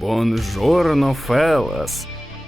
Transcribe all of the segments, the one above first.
Бонжорно, фелас!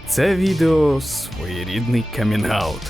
Це відео своєрідний камінгаут.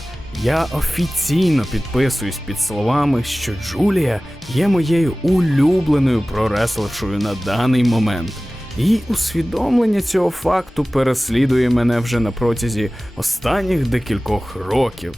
Я офіційно підписуюсь під словами, що Джулія є моєю улюбленою прореслершою на даний момент. І усвідомлення цього факту переслідує мене вже на протязі останніх декількох років.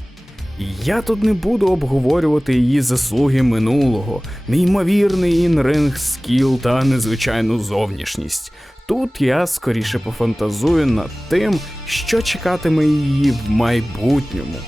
Я тут не буду обговорювати її заслуги минулого, неймовірний інринг скіл та незвичайну зовнішність. Тут я скоріше пофантазую над тим, що чекатиме її в майбутньому.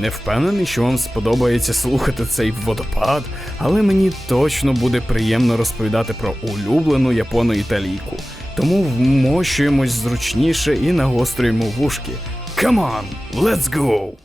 Не впевнений, що вам сподобається слухати цей водопад, але мені точно буде приємно розповідати про улюблену японо-італійку. Тому вмощуємось зручніше і нагострюємо вушки. Come on, let's go!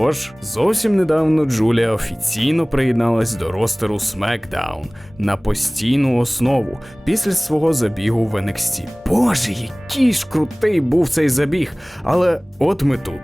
Отож, зовсім недавно Джулія офіційно приєдналась до ростеру SmackDown на постійну основу після свого забігу в NXT. Боже, який ж крутий був цей забіг! Але от ми тут.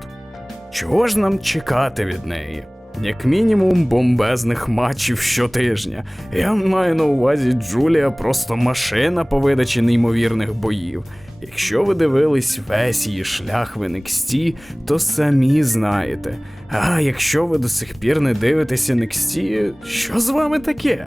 Чого ж нам чекати від неї? Як мінімум бомбезних матчів щотижня. Я маю на увазі Джулія просто машина по видачі неймовірних боїв. Якщо ви дивились весь її шлях в NXT, то самі знаєте. А якщо ви до сих пір не дивитеся NXT, що з вами таке?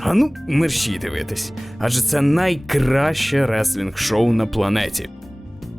А ну, мерщій дивитись, адже це найкраще реслінг-шоу на планеті.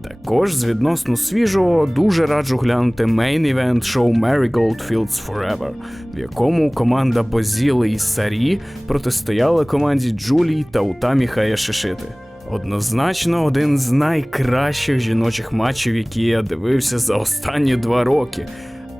Також з відносно свіжого дуже раджу глянути мейн івент шоу Marigold Fields Forever, в якому команда Бозіли і Сарі протистояла команді Джулії та Утамі Хаяшишити. Однозначно один з найкращих жіночих матчів, які я дивився за останні два роки.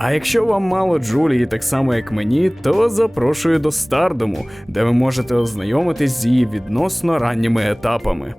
А якщо вам мало Джулії, так само як мені, то запрошую до Стардому, де ви можете ознайомитись з її відносно ранніми етапами.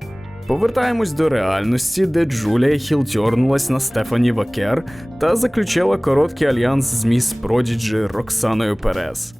Повертаємось до реальності, де Джулія хілтьорнулась на Стефані Вакер та заключила короткий альянс з міс Продіджі Роксаною Перес.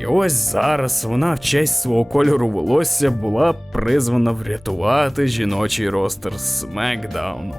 І ось зараз вона в честь свого кольору волосся була призвана врятувати жіночий ростер Смекдауну.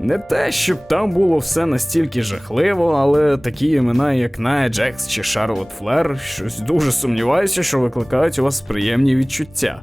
Не те, щоб там було все настільки жахливо, але такі імена, як Ная Джекс чи Шарлот Флер, щось дуже сумніваюся, що викликають у вас приємні відчуття.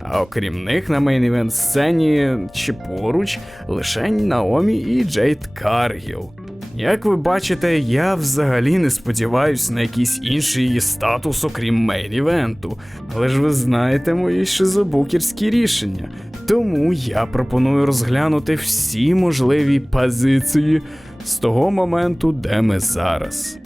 А окрім них на мейн-івент сцені чи поруч лише Наомі і Джейд Каргіл. Як ви бачите, я взагалі не сподіваюся на якийсь інший її статус, окрім мейн-івенту. Але ж ви знаєте мої шизобукерські рішення. Тому я пропоную розглянути всі можливі позиції з того моменту, де ми зараз.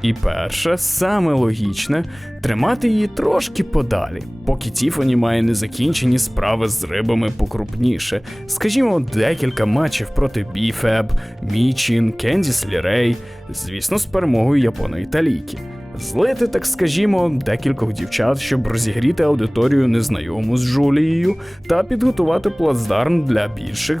І перше, саме логічне, тримати її трошки подалі, поки Тіфані має незакінчені справи з рибами покрупніше. Скажімо, декілька матчів проти Біфеб, Мічин, Кендіс Лірей, звісно, з перемогою японо-італійки. Злити, так скажімо, декількох дівчат, щоб розігріти аудиторію незнайому з Жулією та підготувати плацдарм для більших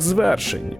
звершень.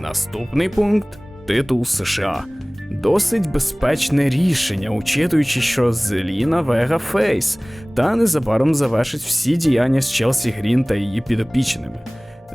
Наступний пункт титул США. Досить безпечне рішення, учитуючи, що Зеліна Вега Фейс, та незабаром завершить всі діяння з Челсі Грін та її підопічними.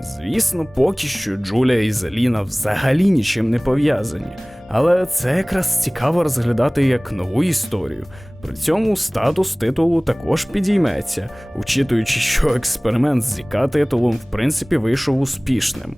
Звісно, поки що Джулія і Зеліна взагалі нічим не пов'язані, але це якраз цікаво розглядати як нову історію. При цьому статус титулу також підійметься, учитуючи, що експеримент з зіка титулом в принципі вийшов успішним.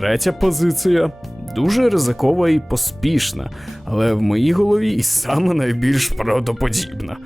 Третя позиція дуже ризикова і поспішна, але в моїй голові і саме найбільш правдоподібна.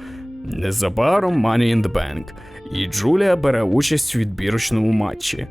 Незабаром Money in the Bank, і Джулія бере участь у відбірочному матчі.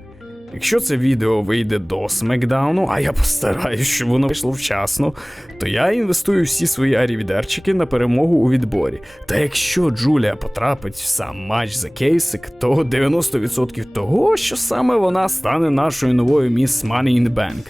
Якщо це відео вийде до Смекдауну, а я постараюсь, щоб воно вийшло вчасно, то я інвестую всі свої арівідерчики на перемогу у відборі. Та якщо Джулія потрапить в сам матч за кейсик, то 90% того, що саме вона стане нашою новою міс Money in the Bank.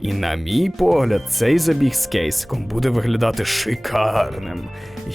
І на мій погляд, цей забіг з кейсиком буде виглядати шикарним.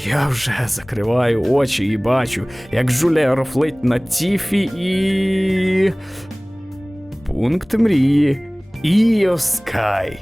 Я вже закриваю очі і бачу, як Джулія рофлить на Тіфі і. Пункт мрії. Іо Скай.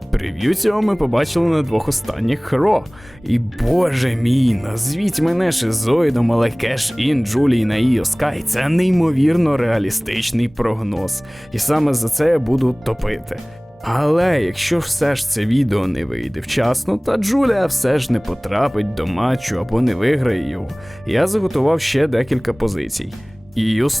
Прев'ю цього ми побачили на двох останніх Ро. І боже мій, назвіть мене шизоїдом, але кеш ін Джулії на Іо Скай це неймовірно реалістичний прогноз. І саме за це я буду топити. Але якщо все ж це відео не вийде вчасно, та Джулія все ж не потрапить до матчу або не виграє його, я заготував ще декілька позицій. Ію з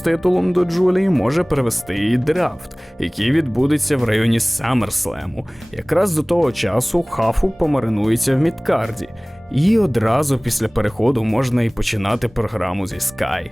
титулом до Джулії може привести і драфт, який відбудеться в районі Саммерслему. Якраз до того часу хафу помаринується в Мідкарді, і одразу після переходу можна і починати програму зі Sky.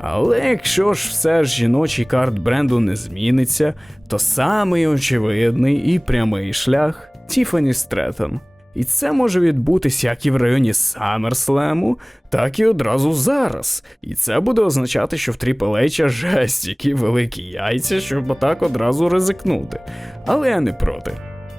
Але якщо ж все ж жіночий карт бренду не зміниться, то самий очевидний і прямий шлях Тіфані Стретон. І це може відбутись як і в районі Саммерслему, так і одразу зараз. І це буде означати, що в H жесть, які великі яйця, щоб отак одразу ризикнути. Але я не проти.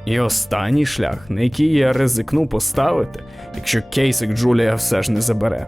І останній шлях, на який я ризикну поставити, якщо кейсик Джулія все ж не забере.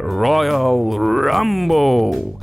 Royal Rumble.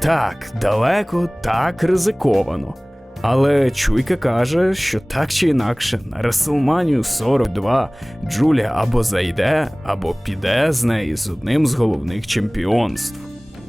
Так, далеко, так ризиковано. Але Чуйка каже, що так чи інакше на WrestleMania 42 Джулія або зайде, або піде з неї з одним з головних чемпіонств.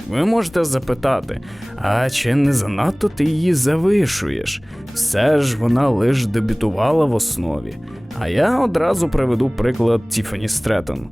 Ви можете запитати, а чи не занадто ти її завишуєш? Все ж вона лише дебютувала в основі. А я одразу приведу приклад Тіфані Стретон.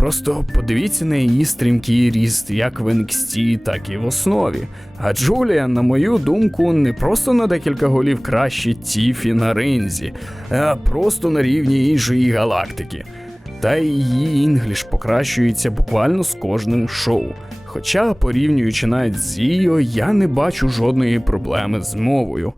Просто подивіться на її стрімкий ріст як в NXT, так і в основі. А Джулія, на мою думку, не просто на декілька голів краще Тіфі на ринзі, а просто на рівні іншої галактики. Та й її інгліш покращується буквально з кожним шоу. Хоча, порівнюючи навіть з Іо, я не бачу жодної проблеми з мовою.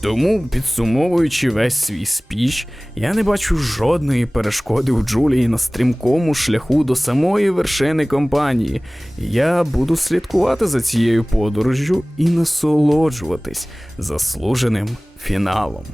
Тому, підсумовуючи весь свій спіч, я не бачу жодної перешкоди у Джулії на стрімкому шляху до самої вершини компанії. Я буду слідкувати за цією подорожжю і насолоджуватись заслуженим фіналом.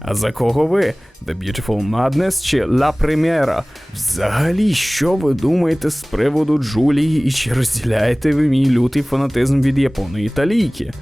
А за кого ви? The Beautiful Madness чи La Primera? Взагалі, що ви думаєте з приводу Джулії і чи розділяєте ви мій лютий фанатизм від японої італійки?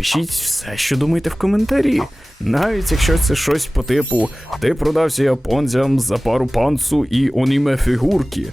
Пишіть все, що думаєте в коментарі. Навіть якщо це щось по типу Ти продався японцям за пару панцу і оніме фігурки.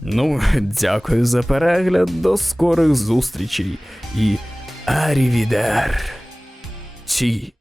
Ну, дякую за перегляд, до скорих зустрічей і арівідер. Ці.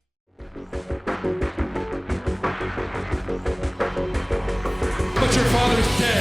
But your father's dead.